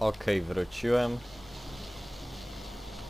Okej, wróciłem.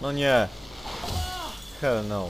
No nie! Hell no.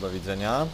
Do widzenia.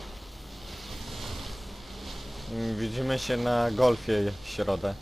Mm, Widzimy się na golfie w środę.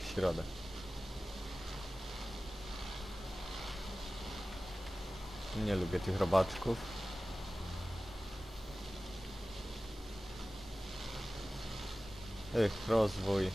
W środę. Nie lubię tych robaczków. Ech, rozwój.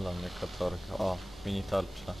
Dla mnie katorga. O, mini tarcza.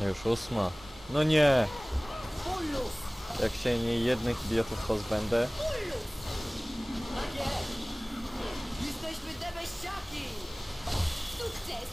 Już ósma. No nie! Jak się nie jednych idiotów pozbędę. Jest! Jesteśmy debeściaki! Sukces!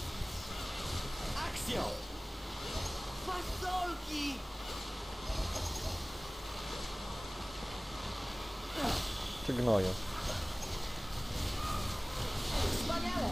Akcjo! Fasolki! Ty gnoju. Wspaniale!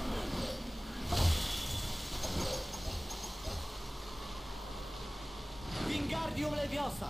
Wingardium Leviosa!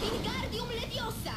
Wingardium Leviosa!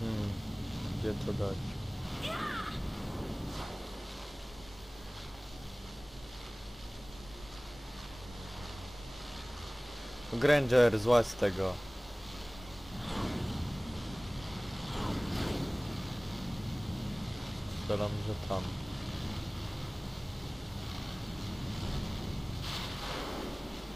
Hmm. Gdzie to dać? Granger, zła z tego. Strzelam, że tam.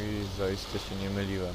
I zaiste się nie myliłem.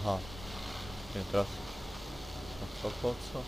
Aha. Nie teraz. A co po co?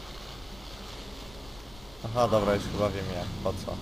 Aha, dobra, już chyba wiem jak, po co.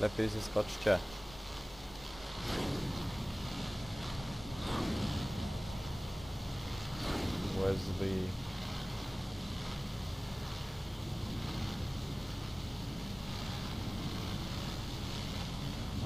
Lepiej zeskoczcie. Wesley.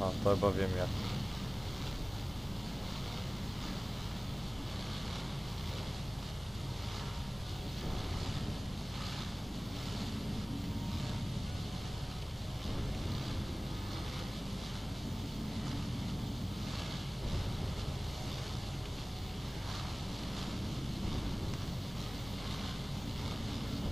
Aha, to chyba wiem jak.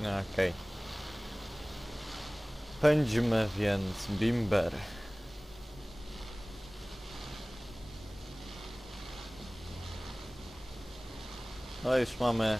Okej. Pędźmy więc Bimber. No już mamy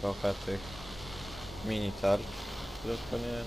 trochę tych mini tarcz, tylko nie...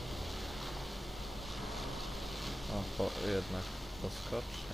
O, po, jednak poskoczę.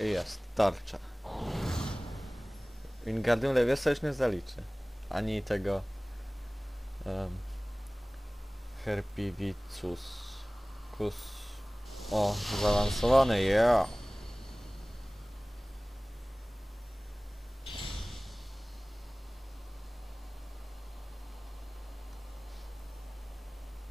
I jest, tarcza. Wingardium Leviosa już nie zaliczy. Ani tego... Um, Herpivicus. Kus... O, zaawansowany, yeah!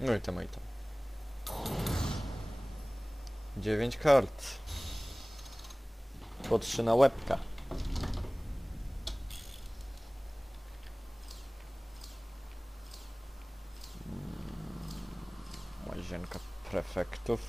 No i no i to. 9 kart. Po trzy na łebka. Mm, Łazienka prefektów.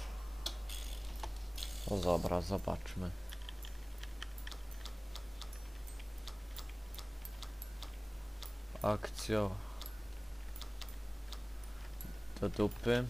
O dobra, zobaczmy. Akcja do dupy.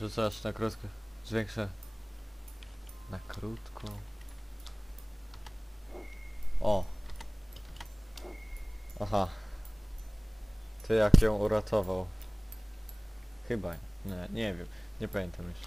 Rzucasz na krótko. Zwiększę. Na krótko. O. Aha. Ty jak ją uratował. Chyba. Nie, nie wiem. Nie pamiętam już.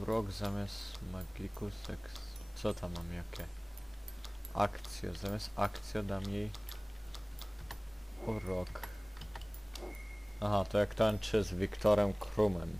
Urok zamiast Magicus. Co tam mam jakie? Akcję. Zamiast akcja dam jej... Urok. Aha, to jak tańczy z Wiktorem Krumem.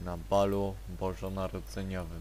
na balu bożonarodzeniowym.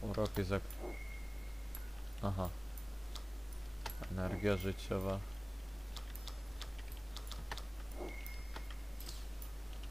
Urok jest jak... Aha. Energia życiowa.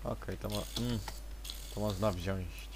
Okej, to ma... Mm, to można wziąć.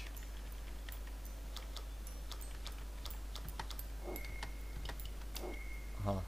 Aha.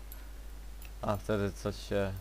A wtedy coś się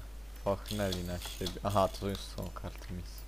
pochnęli na siebie. Aha, to już są karty misji.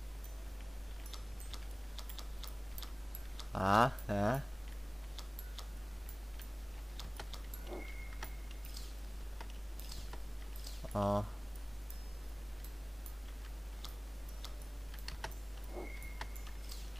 A, e? A.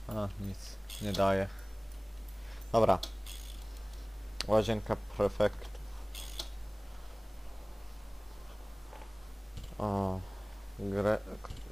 A, nic nie daje. Dobra. Łazienka prefektów. O, grę...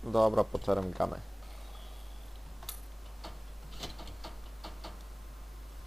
Dobra, potem gamy.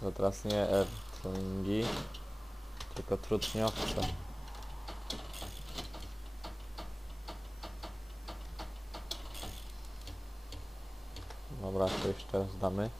To teraz nie Ertlingi, tylko trutniowce. Dobra, to już teraz damy.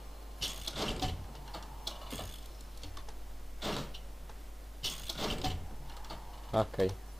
Okej.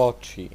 Spoci.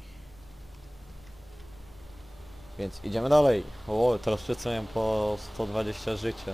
Więc idziemy dalej. O, teraz wszyscy mają po 120 życia.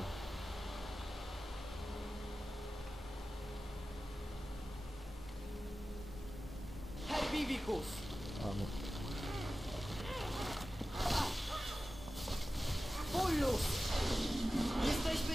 Jesteśmy!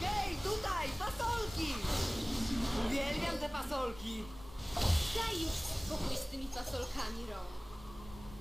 Hej, tutaj! Fasolki! Uwielbiam te fasolki! Daj już spokój z tymi fasolkami, Ron.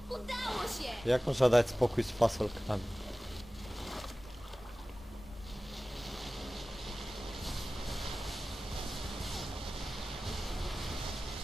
Udało się! jak można dać spokój z fasolkami?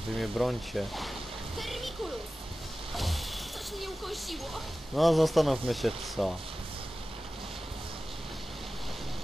Wy mnie brońcie. Termikulus! Coś mnie ukąsiło. No zastanówmy się co.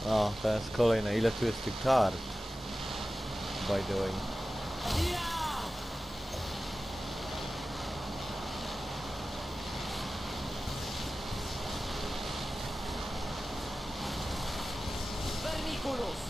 O, to jest kolejne. Ile tu jest tych kart? By the way. Ja! Vermiculus!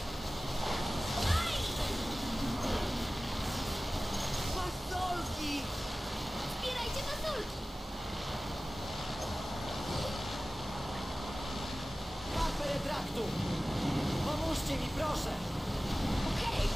Fasolki! Zbierajcie fasolki! Paperetraktu! Pomóżcie mi, proszę! Okej,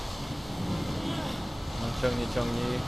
No ciągnij, ciągnij.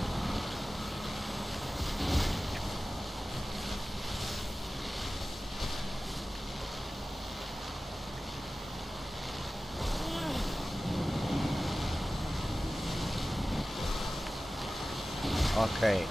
Okej.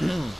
Więc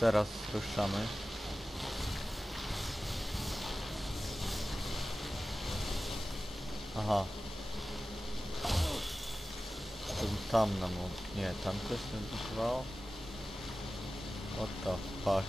Teraz ruszamy. Aha. To Tam nam... Nie, tam też nie wyzwał. What the fuck.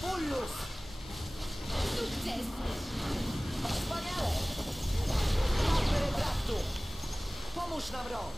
Bullus! sukces! Wspaniale! Paperetraktu! Pomóż nam, Ron!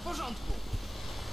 W porządku!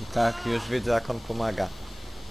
I tak, już widzę jak on pomaga.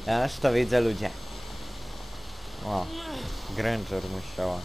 Ja to widzę ludzie. O, Granger musiała.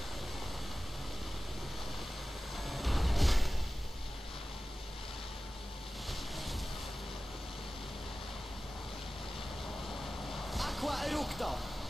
Aqua Eructo!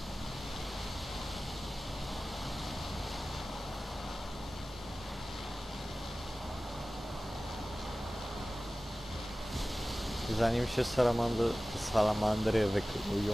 Zanim się salamandry, salamandry wyklują,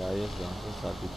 ja je zdążę zabić.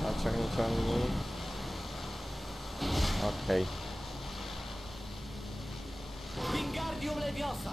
A ciągnij, ciągnij. Okej. Wingardium Leviosa!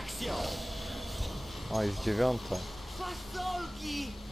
Akcjo! O, już dziewiąta. Fasolki!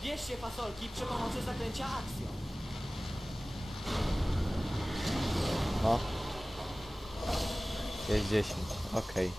Zbierzcie fasolki przy pomocy zaklęcia akcjo. No. Jest 10. Okej.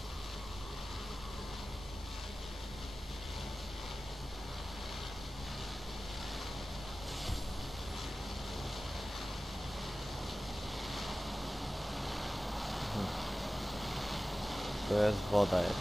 To jest woda jeszcze.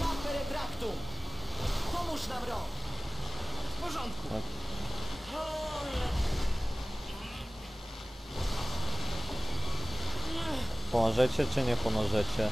Na peretraktum! Ron! W porządku. Ok. Pomożecie czy nie pomożecie?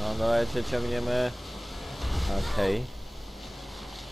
No dawajcie, ciągniemy. Okej.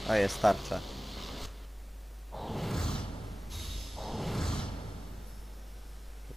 A jest tarcza.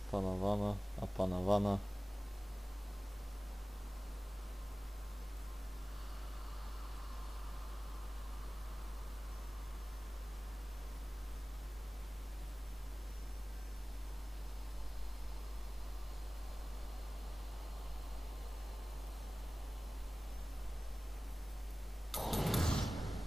Opanowano, opanowano.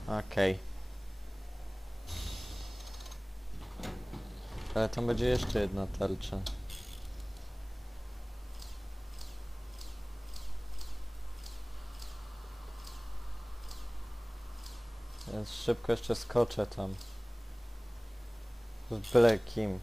Okej. Ale tam będzie jeszcze jedna tarcza. Więc szybko jeszcze skoczę tam. Z byle kim.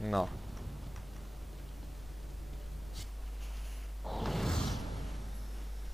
No.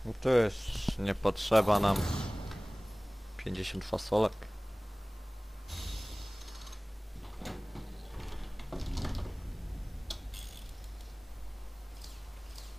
No Tu już nie potrzeba nam 50 fasolek.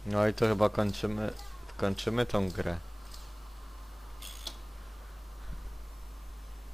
No i to chyba kończymy, kończymy tą grę.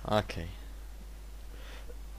Okej.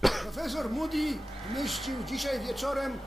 Profesor Moody umieścił dzisiaj wieczorem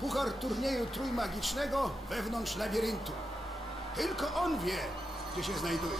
puchar turnieju trójmagicznego wewnątrz labiryntu. Tylko on wie, gdzie się znajduje.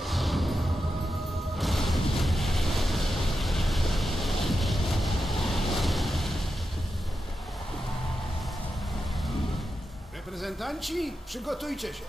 Reprezentanci, przygotujcie się.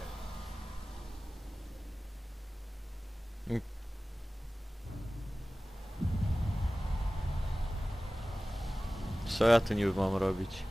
Co ja tu niby mam robić?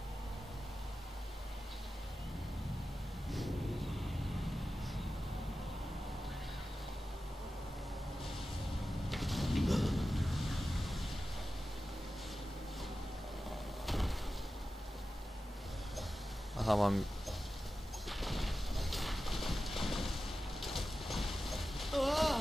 Aha, mam...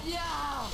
O, ja!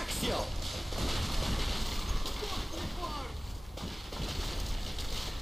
Akcjo!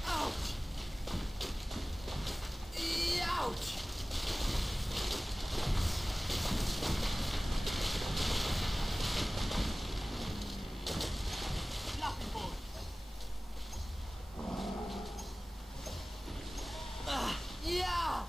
Auć! I auć! Ach, Ja!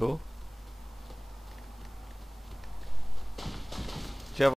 Aha. Nie tu?